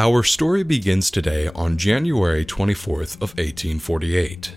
Our story begins today on January 24th of 1848.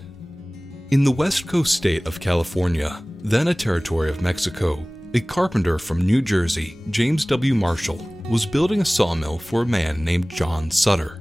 In the west coast state of California, then a territory of Mexico, a carpenter from New Jersey, James W. Marshall, was building a sawmill for a man named John Sutter.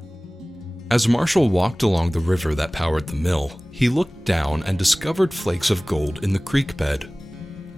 As Marshall walked along the river that powered the mill, he looked down and discovered flakes of gold in the creek bed.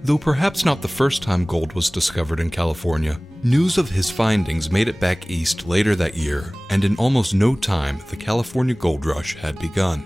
Though perhaps not the first time gold was discovered in California, news of his findings made it back east later that year, and in almost no time, the California gold rush had begun.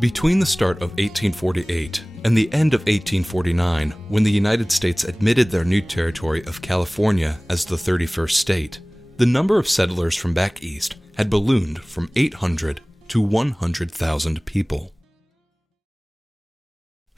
Between the start of 1848 and the end of 1849, when the United States admitted their new territory of California as the 31st state, the number of settlers from back east had ballooned from 800 to 100,000 people.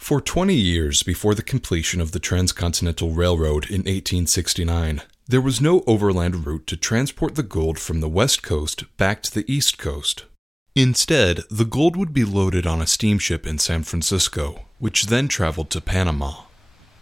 For 20 years before the completion of the Transcontinental Railroad in 1869, there was no overland route to transport the gold from the west coast back to the east coast. Instead, the gold would be loaded on a steamship in San Francisco, which then traveled to Panama.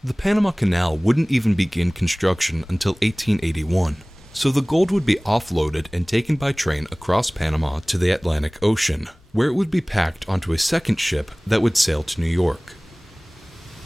The Panama Canal wouldn't even begin construction until 1881, so the gold would be offloaded and taken by train across Panama to the Atlantic Ocean, where it would be packed onto a second ship that would sail to New York.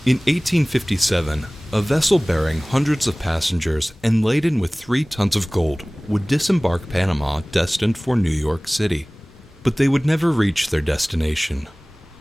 In 1857, a vessel bearing hundreds of passengers and laden with three tons of gold would disembark Panama destined for New York City. But they would never reach their destination,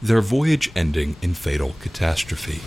their voyage ending in fatal catastrophe.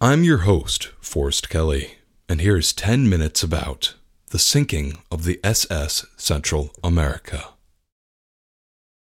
I'm your host, Forrest Kelly, and here's 10 minutes about the sinking of the SS Central America.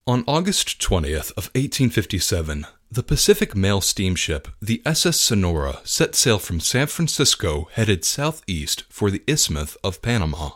On August 20th of 1857, the Pacific mail steamship, the SS Sonora, set sail from San Francisco headed southeast for the Isthmus of Panama.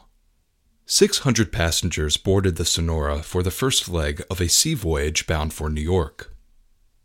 600 passengers boarded the Sonora for the first leg of a sea voyage bound for New York.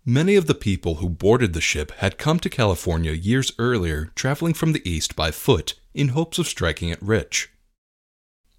Many of the people who boarded the ship had come to California years earlier, traveling from the east by foot in hopes of striking it rich.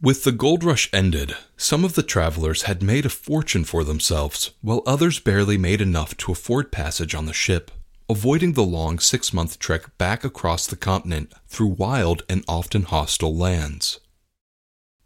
With the gold rush ended, some of the travelers had made a fortune for themselves, while others barely made enough to afford passage on the ship, avoiding the long six month trek back across the continent through wild and often hostile lands.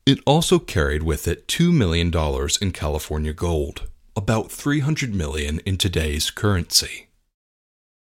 It also carried with it $2 million in California gold, about 300 million in today's currency.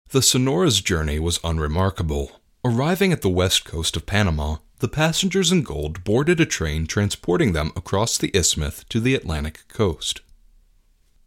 The Sonora's journey was unremarkable. Arriving at the west coast of Panama, the passengers in gold boarded a train transporting them across the isthmus to the Atlantic coast.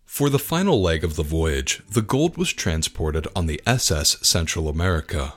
For the final leg of the voyage, the gold was transported on the SS Central America.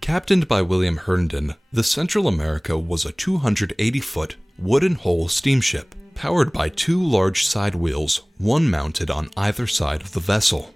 Captained by William Herndon, the Central America was a 280 foot wooden hull steamship powered by two large side wheels, one mounted on either side of the vessel.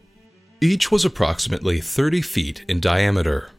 Each was approximately 30 feet in diameter.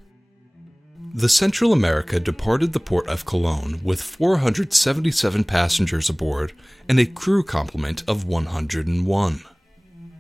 The Central America departed the port of Colón with 477 passengers aboard and a crew complement of 101.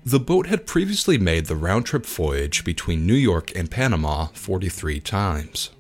The boat had previously made the round trip voyage between New York and Panama 43 times.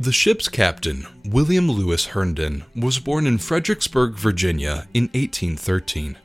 The ship's captain, William Lewis Herndon, was born in Fredericksburg, Virginia in 1813.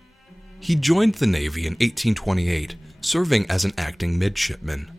He joined the Navy in 1828, serving as an acting midshipman.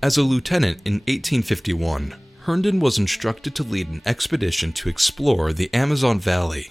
As a lieutenant in 1851, Herndon was instructed to lead an expedition to explore the Amazon Valley.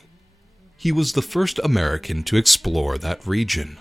He was the first American to explore that region.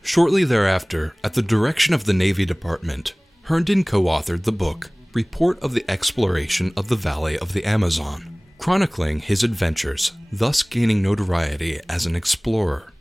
Shortly thereafter, at the direction of the Navy Department, Herndon co authored the book Report of the Exploration of the Valley of the Amazon, chronicling his adventures, thus gaining notoriety as an explorer.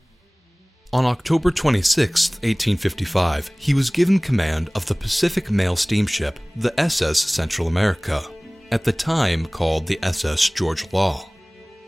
On October 26, 1855, he was given command of the Pacific Mail steamship, the SS Central America, at the time called the SS George Law.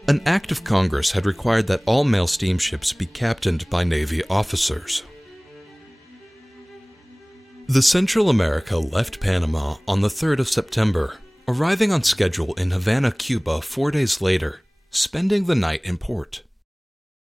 An act of Congress had required that all mail steamships be captained by Navy officers. The Central America left Panama on the 3rd of September, arriving on schedule in Havana, Cuba four days later, spending the night in port.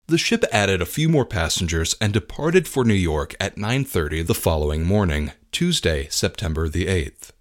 The ship added a few more passengers and departed for New York at 9:30 the following morning, Tuesday, September the 8th.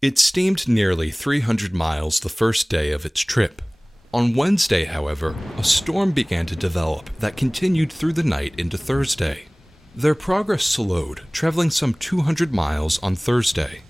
It steamed nearly 300 miles the first day of its trip. On Wednesday, however, a storm began to develop that continued through the night into Thursday. Their progress slowed, traveling some 200 miles on Thursday.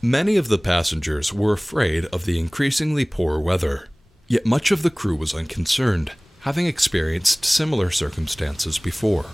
Many of the passengers were afraid of the increasingly poor weather, yet much of the crew was unconcerned, having experienced similar circumstances before.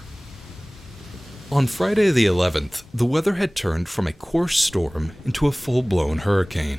On Friday the 11th, the weather had turned from a coarse storm into a full blown hurricane.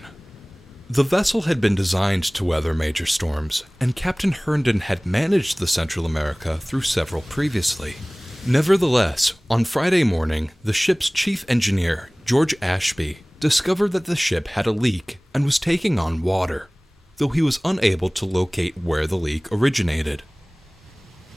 The vessel had been designed to weather major storms, and Captain Herndon had managed the Central America through several previously. Nevertheless, on Friday morning, the ship's chief engineer, George Ashby, discovered that the ship had a leak and was taking on water, though he was unable to locate where the leak originated.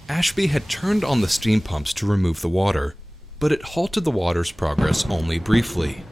Ashby had turned on the steam pumps to remove the water, but it halted the water's progress only briefly.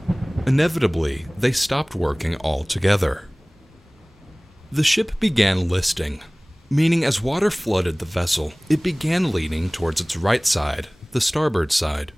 Inevitably, they stopped working altogether. The ship began listing, meaning as water flooded the vessel, it began leaning towards its right side, the starboard side.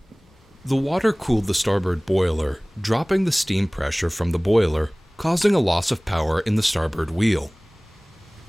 The water cooled the starboard boiler, dropping the steam pressure from the boiler, causing a loss of power in the starboard wheel.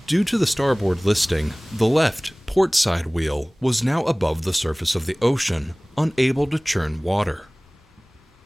Due to the starboard listing, the left, port side wheel was now above the surface of the ocean, unable to churn water.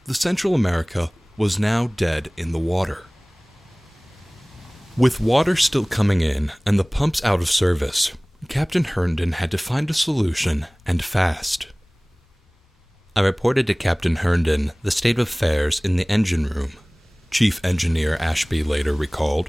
The Central America was now dead in the water. With water still coming in and the pumps out of service, Captain Herndon had to find a solution and fast. I reported to Captain Herndon the state of affairs in the engine room, Chief Engineer Ashby later recalled.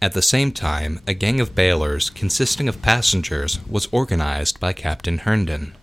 At the same time, a gang of bailers consisting of passengers was organized by Captain Herndon.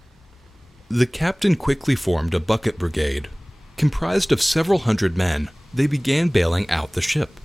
The captain quickly formed a bucket brigade. Comprised of several hundred men, they began bailing out the ship.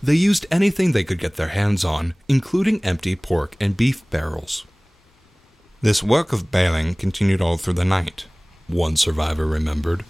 They used anything they could get their hands on, including empty pork and beef barrels. This work of bailing continued all through the night, one survivor remembered.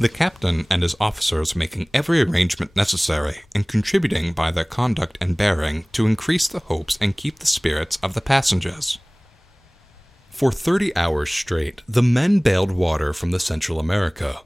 The captain and his officers making every arrangement necessary and contributing by their conduct and bearing to increase the hopes and keep the spirits of the passengers. For 30 hours straight, the men bailed water from the Central America.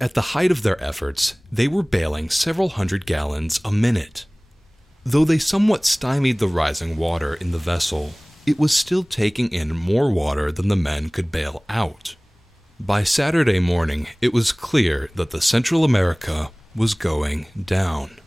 At the height of their efforts, they were bailing several hundred gallons a minute. Though they somewhat stymied the rising water in the vessel, it was still taking in more water than the men could bail out. By Saturday morning, it was clear that the Central America was going down.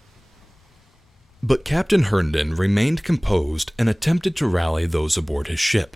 But Captain Herndon remained composed and attempted to rally those aboard his ship.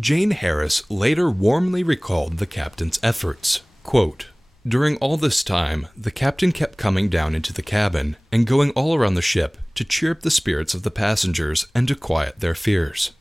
Jane Harris later warmly recalled the captain's efforts. Quote, During all this time, the captain kept coming down into the cabin and going all around the ship to cheer up the spirits of the passengers and to quiet their fears.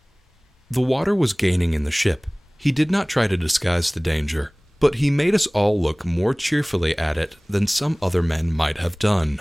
The water was gaining in the ship. He did not try to disguise the danger, but he made us all look more cheerfully at it than some other men might have done.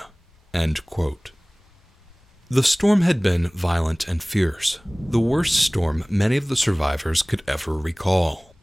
The storm had been violent and fierce, the worst storm many of the survivors could ever recall.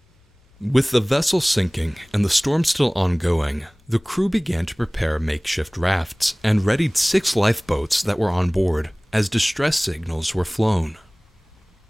With the vessel sinking and the storm still ongoing, the crew began to prepare makeshift rafts and readied six lifeboats that were on board as distress signals were flown.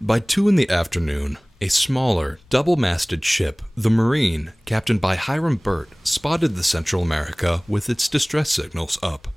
By two in the afternoon, a smaller, double masted ship, the Marine, captained by Hiram Burt, spotted the Central America with its distress signals up.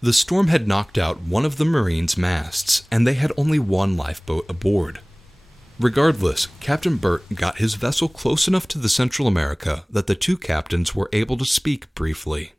The storm had knocked out one of the Marine's masts, and they had only one lifeboat aboard. Regardless, Captain Burt got his vessel close enough to the Central America that the two captains were able to speak briefly.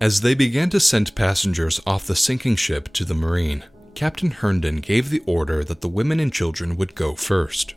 As they began to send passengers off the sinking ship to the Marine, Captain Herndon gave the order that the women and children would go first.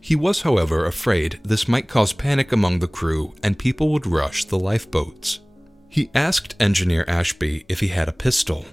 He was, however, afraid this might cause panic among the crew and people would rush the lifeboats. He asked Engineer Ashby if he had a pistol.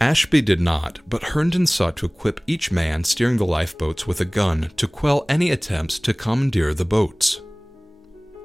Ashby did not, but Herndon sought to equip each man steering the lifeboats with a gun to quell any attempts to commandeer the boats.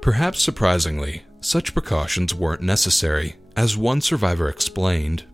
Perhaps surprisingly, such precautions weren't necessary, as one survivor explained.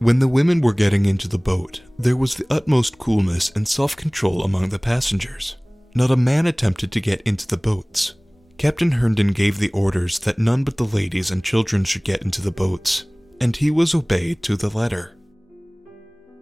When the women were getting into the boat, there was the utmost coolness and self control among the passengers. Not a man attempted to get into the boats. Captain Herndon gave the orders that none but the ladies and children should get into the boats, and he was obeyed to the letter.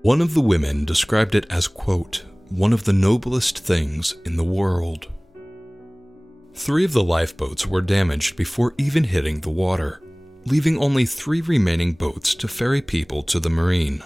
One of the women described it as, quote, one of the noblest things in the world. Three of the lifeboats were damaged before even hitting the water, leaving only three remaining boats to ferry people to the marine.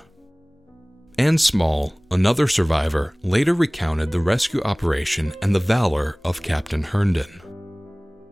Anne Small, another survivor, later recounted the rescue operation and the valor of Captain Herndon.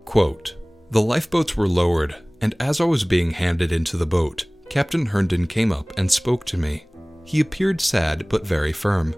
Quote, the lifeboats were lowered, and as I was being handed into the boat, Captain Herndon came up and spoke to me. He appeared sad but very firm.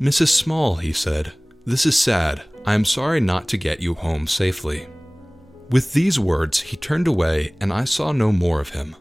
Mrs. Small, he said, this is sad. I am sorry not to get you home safely. With these words, he turned away, and I saw no more of him.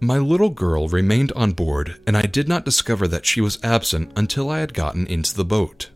My little girl remained on board, and I did not discover that she was absent until I had gotten into the boat.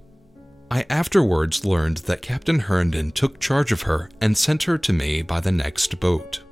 I afterwards learned that Captain Herndon took charge of her and sent her to me by the next boat.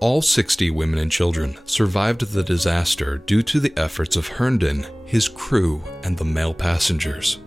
All 60 women and children survived the disaster due to the efforts of Herndon, his crew, and the male passengers.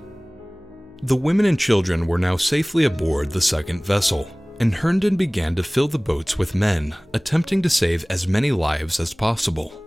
The women and children were now safely aboard the second vessel, and Herndon began to fill the boats with men, attempting to save as many lives as possible.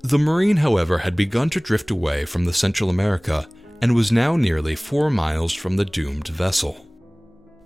The Marine, however, had begun to drift away from the Central America and was now nearly four miles from the doomed vessel.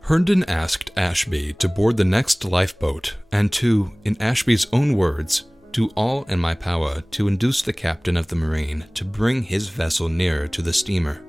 Herndon asked Ashby to board the next lifeboat and to, in Ashby's own words, do all in my power to induce the captain of the Marine to bring his vessel nearer to the steamer.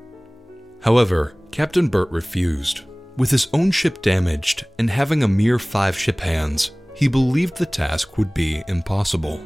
However, Captain Burt refused. With his own ship damaged and having a mere five ship hands, he believed the task would be impossible.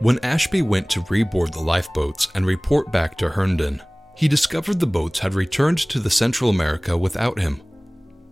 When Ashby went to reboard the lifeboats and report back to Herndon, he discovered the boats had returned to the Central America without him.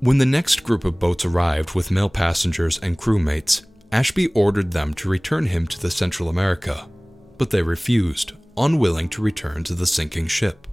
When the next group of boats arrived with male passengers and crewmates, Ashby ordered them to return him to the Central America, but they refused, unwilling to return to the sinking ship.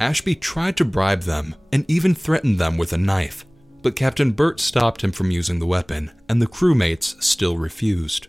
Ashby tried to bribe them and even threatened them with a knife, but Captain Burt stopped him from using the weapon, and the crewmates still refused.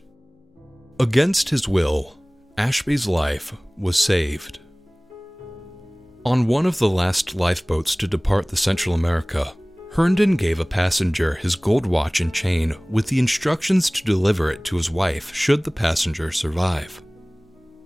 Against his will, Ashby's life was saved. On one of the last lifeboats to depart the Central America, Herndon gave a passenger his gold watch and chain with the instructions to deliver it to his wife should the passenger survive.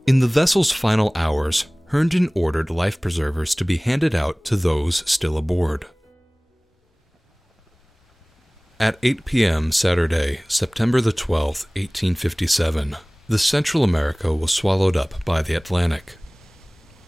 In the vessel's final hours, Herndon ordered life preservers to be handed out to those still aboard. At 8 p.m. Saturday, September the 12th, 1857, the Central America was swallowed up by the Atlantic.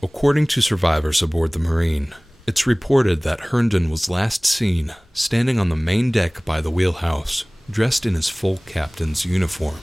According to survivors aboard the Marine, it's reported that Herndon was last seen standing on the main deck by the wheelhouse, dressed in his full captain's uniform.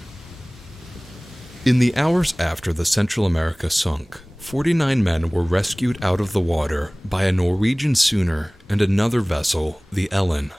In the hours after the Central America sunk, 49 men were rescued out of the water by a Norwegian schooner and another vessel, the Ellen.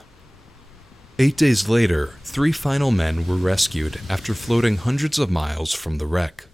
Eight days later, three final men were rescued after floating hundreds of miles from the wreck.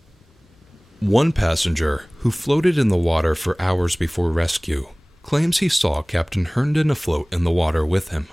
One passenger, who floated in the water for hours before rescue, claims he saw Captain Herndon afloat in the water with him.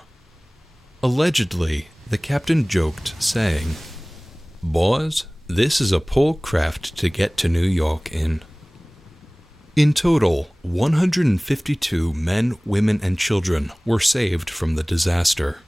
Allegedly, the captain joked, saying, Boys, this is a poor craft to get to New York in. In total, 152 men, women, and children were saved from the disaster.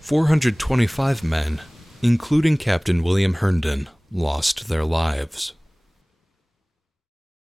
425 men, including Captain William Herndon, lost their lives.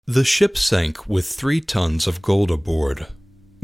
The ship sank with three tons of gold aboard.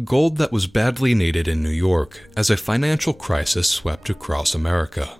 Gold that was badly needed in New York as a financial crisis swept across America.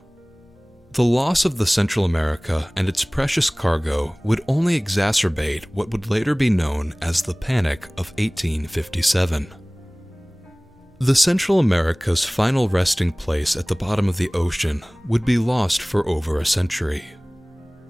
The loss of the Central America and its precious cargo would only exacerbate what would later be known as the Panic of 1857. The Central America's final resting place at the bottom of the ocean would be lost for over a century.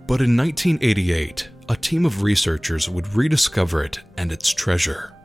But in 1988, a team of researchers would rediscover it and its treasure.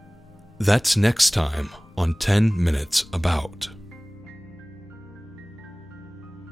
That's next time on 10 Minutes About.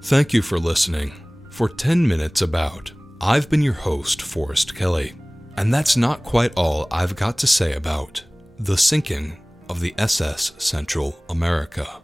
Thank you for listening. For 10 Minutes About, I've been your host, Forrest Kelly, and that's not quite all I've got to say about the sinking of the SS Central America.